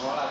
หัวอะไร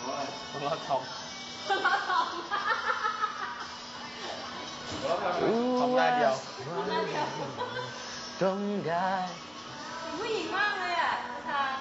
หัวอะไรหัวทองหัวทองทำหน้าเดียวต้องได้ผู้หญิงมากเลยอะอาจารย์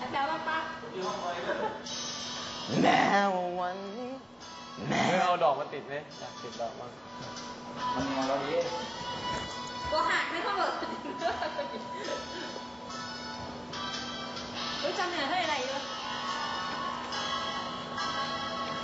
อาจารย์ว่าปะแม้วันนี้แมวเอาดอกมาติดไหมอยากติดดอกมั้ง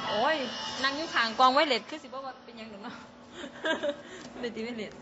โอ้ยนั่งยู่ขางกองไว้เล็ดคือสิบ่ว่าเป็นยังหนึ่งเนาะ เล็ดตีไม่เล็ด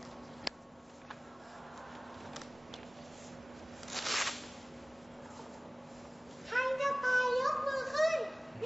ใครจะไปยกมือขึ้น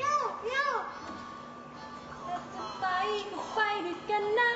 ยกยกเราจะไปไปด้วยกันนะ